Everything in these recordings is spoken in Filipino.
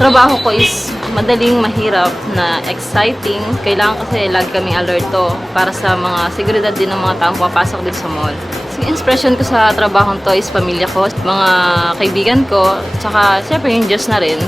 trabaho ko is madaling mahirap na exciting. Kailangan kasi lagi kaming alerto para sa mga seguridad din ng mga taong pumapasok din sa mall. So, inspiration ko sa trabaho to is pamilya ko, mga kaibigan ko, tsaka syempre yung Diyos na rin.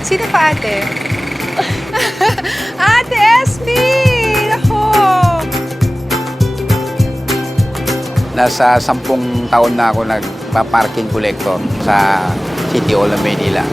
Sino pa ate? ate! Ako! Nasa sampung taon na ako nagpa-parking collector sa City Hall ng Maynila.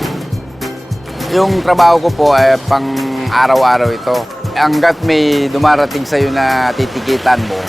Yung trabaho ko po ay pang araw-araw ito. Hanggat may dumarating sa'yo na titikitan mo,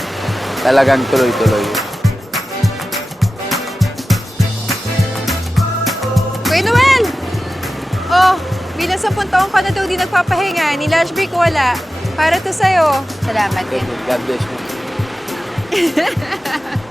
talagang tuloy-tuloy. Kuya Noel! Oh, bilang sampung taong ka na daw di nagpapahinga, ni lunch break wala. Para to sa'yo. Salamat. God bless mo.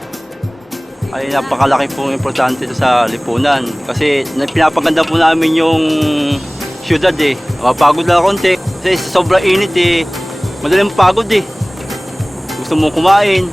ay napakalaki pong importante ito sa lipunan. Kasi na- pinapaganda po namin yung syudad eh. Mapagod lang konti. Kasi sa sobrang init eh. Madaling pagod eh. Gusto mo kumain.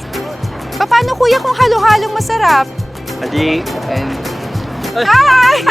Paano kuya kung halo-halong masarap? Adi, And Ay!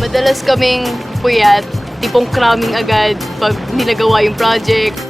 Madalas kaming puyat, tipong cramming agad pag nilagawa yung project.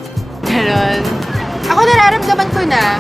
Ganon. Ako nararamdaman ko na.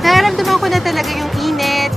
Nararamdaman ko na talaga yung init.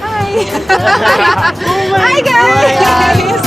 Hi! Hi guys!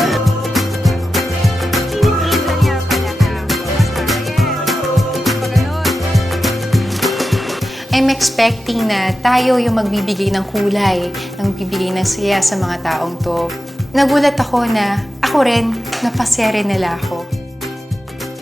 I'm expecting na tayo yung magbibigay ng kulay, ng magbibigay ng siya sa mga taong to. Nagulat ako na ako rin, napasya rin nila ako.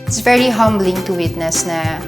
It's very humbling to witness na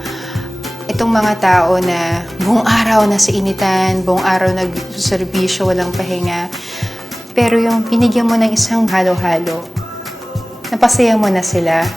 itong mga tao na buong araw na sa initan, buong araw nagservisyo, walang pahinga. Pero yung binigyan mo ng isang halo-halo, napasaya mo na sila.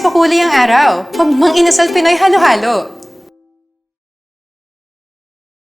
Mas makulay ang araw. Pag mang inasal Pinoy halo-halo.